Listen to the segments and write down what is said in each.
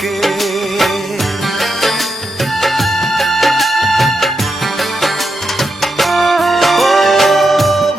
বুকে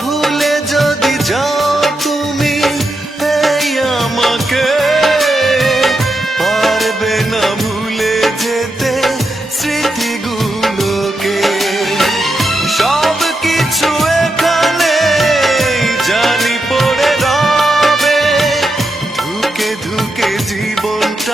ভুলে যদি যাও তুমি এই আমাকে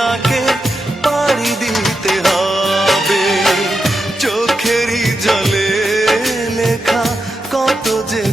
তাকে পাড়ি দিতে হবে। চোখেরই জলে লেখা কত যে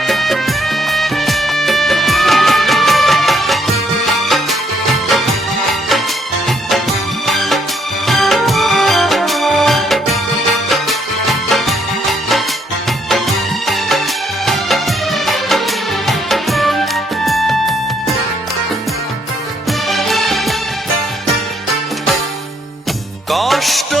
কষ্ট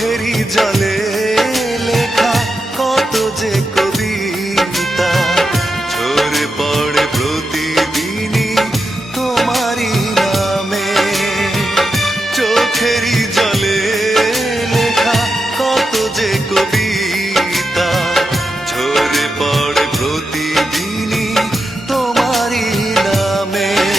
চোখেরই জলে লেখা কত যে কবি।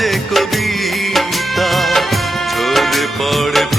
যে কবিতা ঝরে পড়ে